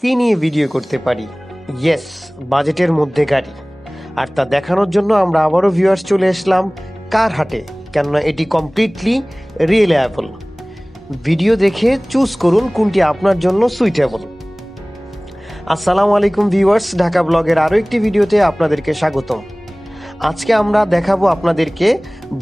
কি নিয়ে ভিডিও করতে পারি? ইয়েস বাজেটের মধ্যে গাড়ি। আর তা দেখানোর জন্য আমরা আবারও ভিউয়ার্স চলে আসলাম কার হাটে, কেননা এটি কমপ্লিটলি রিয়েলেবল ভিডিও দেখে চুজ করুন কোনটি আপনার জন্য সুইটেবল আসসালামু আলাইকুম ভিউয়ার্স ঢাকা ব্লগের আরও একটি ভিডিওতে আপনাদেরকে স্বাগতম। আজকে আমরা দেখাবো আপনাদেরকে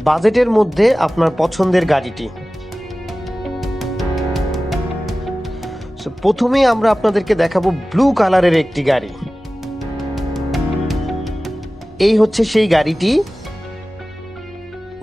বাজেটের মধ্যে আপনার পছন্দের গাড়িটি। So, প্রথমেই আমরা আপনাদেরকে দেখাবো ব্লু কালারের একটি গাড়ি। এই হচ্ছে সেই গাড়িটি।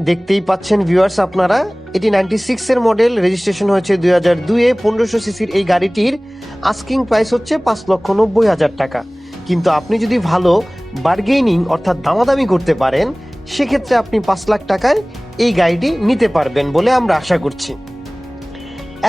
দেখতেই পাচ্ছেন ভিউয়ার্স আপনারা এটি নাইনটি সিক্সের মডেল রেজিস্ট্রেশন হয়েছে দুই হাজার দুইয়ে পনেরোশো সিসির এই গাড়িটির আস্কিং প্রাইস হচ্ছে পাঁচ লক্ষ নব্বই হাজার টাকা। কিন্তু আপনি যদি ভালো বার্গেনিং অর্থাৎ দামাদামি করতে পারেন সেক্ষেত্রে আপনি পাঁচ লাখ টাকায় এই গাড়িটি নিতে পারবেন বলে আমরা আশা করছি।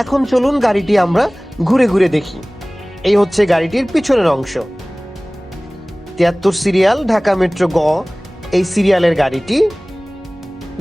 এখন চলুন গাড়িটি আমরা ঘুরে ঘুরে দেখি। এই হচ্ছে গাড়িটির পিছনের অংশ। তিয়াত্তর সিরিয়াল, ঢাকা মেট্রো গ, এই সিরিয়ালের গাড়িটি।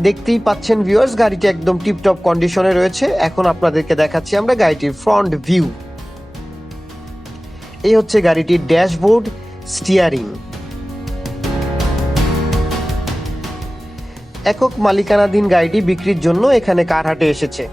দেখতেই পাচ্ছেন ভিউয়ার্স গাড়িটি একদম টিপটপ কন্ডিশনে রয়েছে। এখন আপনাদেরকে দেখাচ্ছি আমরা গাড়িটির ফ্রন্ট ভিউ এই হচ্ছে গাড়িটির ড্যাশবোর্ড স্টিয়ারিং একক মালিকানাধীন গাড়িটি বিক্রির জন্য এখানে কারহাটে এসেছে।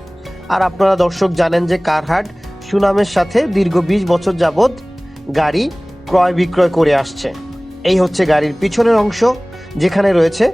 আর আপনারা দর্শক জানেন যে কারহাট সুনামের সাথে দীর্ঘ বিশ বছর যাবৎ গাড়ি ক্রয় বিক্রয় করে আসছে। এই হচ্ছে গাড়ির পিছনের অংশ, যেখানে রয়েছে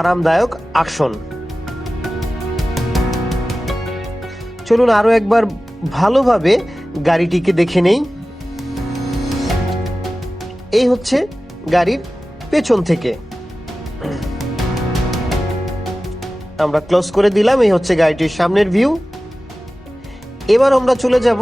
আরামদায়ক আসন। চলুন আরও একবার ভালোভাবে গাড়িটিকে দেখে নেই। এই হচ্ছে গাড়ির পেছন থেকে। আমরা ক্লোজ করে দিলাম, এই হচ্ছে গাড়িটির সামনের ভিউ। এবার আমরা চলে যাব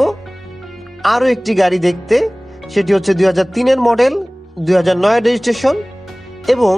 আরও একটি গাড়ি দেখতে। সেটি হচ্ছে দুই হাজার তিনের মডেল, দুই হাজার নয় রেজিস্ট্রেশন এবং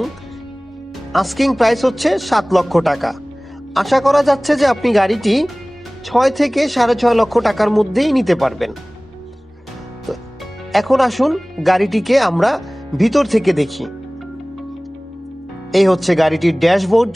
আস্কিং প্রাইস হচ্ছে সাত লক্ষ টাকা। আশা করা যাচ্ছে যে আপনি গাড়িটি ছয় থেকে সাড়ে ছয় লক্ষ টাকার মধ্যেই নিতে পারবেন। তো এখন আসুন গাড়িটিকে আমরা ভিতর থেকে দেখি। এই হচ্ছে গাড়িটির ড্যাশবোর্ড।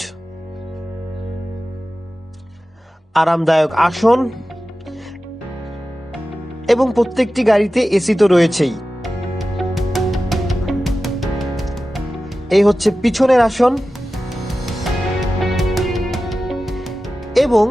আরামদায়ক আসন। এবং প্রত্যেকটি গাড়িতে এসি তো রয়েছেই। এই হচ্ছে পিছনের আসন। এবং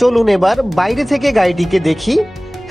চলুন এবার বাইরে থেকে গাড়িটিকে দেখি।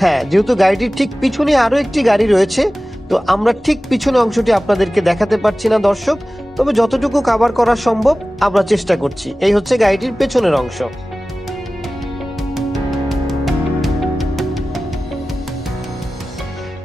হ্যাঁ যেহেতু গাড়িটির ঠিক পিছনে আরও একটি গাড়ি রয়েছে, তো আমরা ঠিক পিছনে অংশটি আপনাদেরকে দেখাতে পারছি না দর্শক। তবে যতটুকু কাভার করা সম্ভব আমরা চেষ্টা করছি। এই হচ্ছে গাড়িটির পেছনের অংশ।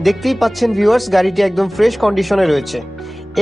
দেখতেই পাচ্ছেন ভিউয়ার্স গাড়িটি একদম ফ্রেশ কন্ডিশনে রয়েছে।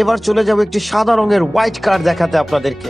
এবার চলে যাব একটি সাদা রঙের হোয়াইট কার দেখাতে আপনাদেরকে।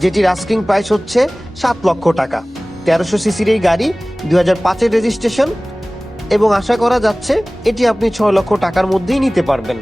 যেটির আস্কিং প্রাইস হচ্ছে সাত লক্ষ টাকা। তেরোশো সিসির এই গাড়ি দু হাজার পাঁচের রেজিস্ট্রেশন এবং আশা করা যাচ্ছে এটি আপনি ছয় লক্ষ টাকার মধ্যেই নিতে পারবেন।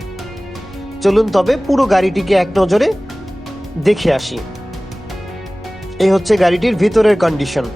চলুন তবে পুরো গাড়িটিকে এক নজরে দেখে আসি। এই হচ্ছে গাড়িটির ভিতরের কন্ডিশন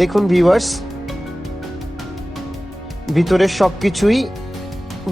দেখুন ভিউয়ার্স ভিতরের সব কিছুই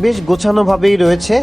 বেশ গোছানোভাবেই রয়েছে।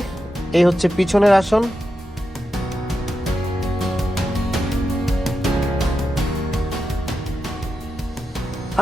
এই হচ্ছে পিছনের আসন।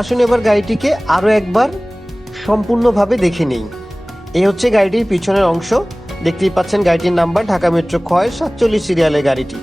আসুন এবার গাড়িটিকে আরও একবার সম্পূর্ণভাবে দেখে নেই। এই হচ্ছে গাড়িটির পিছনের অংশ। দেখতেই পাচ্ছেন গাড়িটির নাম্বার ঢাকা মেট্রো খয় সাতচল্লিশ সিরিয়ালের গাড়িটি।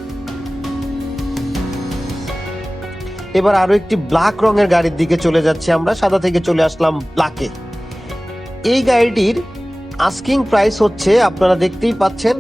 এবার আরও একটি ব্ল্যাক রঙের গাড়ির দিকে চলে যাচ্ছি আমরা, সাদা থেকে চলে আসলাম ব্ল্যাকে এই গাড়িটির আস্কিং প্রাইস হচ্ছে, আপনারা দেখতেই পাচ্ছেন,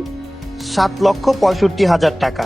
সাত লক্ষ পঁয়ষট্টি হাজার টাকা।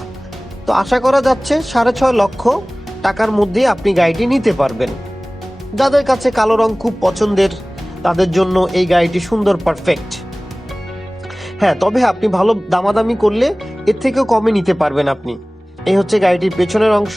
তো আশা করা যাচ্ছে সাড়ে ছয় লক্ষ টাকার মধ্যে আপনি গাড়িটি নিতে পারবেন। যাদের কাছে কালো রং খুব পছন্দের, তাদের জন্য এই গাড়িটি সুন্দর পারফেক্ট হ্যাঁ তবে আপনি ভালো দামাদামি করলে এর থেকেও কমে নিতে পারবেন আপনি। এই হচ্ছে গাড়িটির পেছনের অংশ।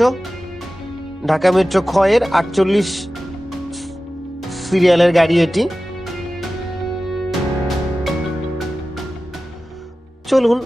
ঢাকা মেট্রো ক্ষয়ের আটচল্লিশ সিরিয়ালের গাড়ি এটি। চলুন,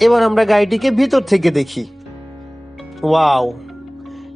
এবার আমরা গাড়িটিকে ভিতর থেকে দেখি। ওয়াও,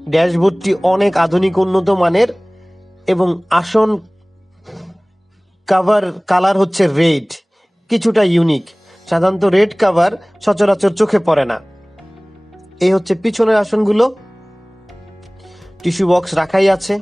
ড্যাশবোর্ডটি অনেক আধুনিক, উন্নত মানের এবং আসন কাভার কালার হচ্ছে রেড, কিছুটা ইউনিক। সাধারণত রেড কাভার সচরাচর চোখে পড়ে না। এই হচ্ছে পিছনের আসনগুলো। টিস্যু বক্স রাখাই আছে।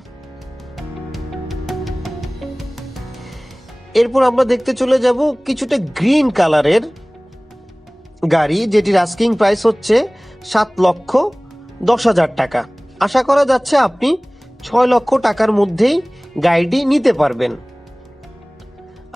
এরপর আমরা দেখতে চলে যাব কিছুটা গ্রিন কালারের গাড়ি, যেটির আস্কিং প্রাইস হচ্ছে সাত লক্ষ দশ হাজার টাকা। আশা করা যাচ্ছে আপনি ছয় লক্ষ টাকার মধ্যেই গাড়িটি নিতে পারবেন।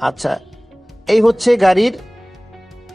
আচ্ছা এই হচ্ছে গাড়ির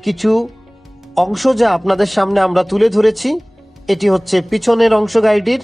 কিছু অংশ যা আপনাদের সামনে আমরা তুলে ধরেছি। এটি হচ্ছে পিছনের অংশ গাড়িটির।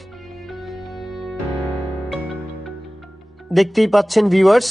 দেখতেই পাচ্ছেন ভিউয়ার্স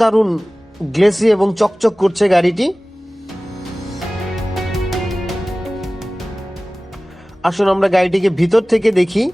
দারুণ গ্লেসি এবং চকচক করছে গাড়িটি। আসুন আমরা গাড়িটিকে ভিতর থেকে দেখি।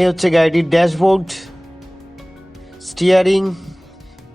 এ হচ্ছে গাড়িটির ড্যাশবোর্ড স্টিয়ারিং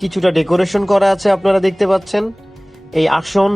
কিছুটা ডেকোরেশন করা আছে আপনারা দেখতে পাচ্ছেন। এই আসন।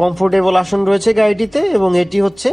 কমফোর্টেবল আসন রয়েছে গাড়িটিতে এবং এটি হচ্ছে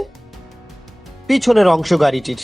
পিছনের অংশ গাড়িটির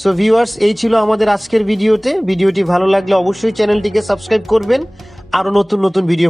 সো ভিউয়ার্স এই ছিল আমাদের আজকের ভিডিওতে। ভিডিওটি ভালো লাগলে অবশ্যই চ্যানেলটিকে সাবস্ক্রাইব করবেন। আরও নতুন নতুন ভিডিও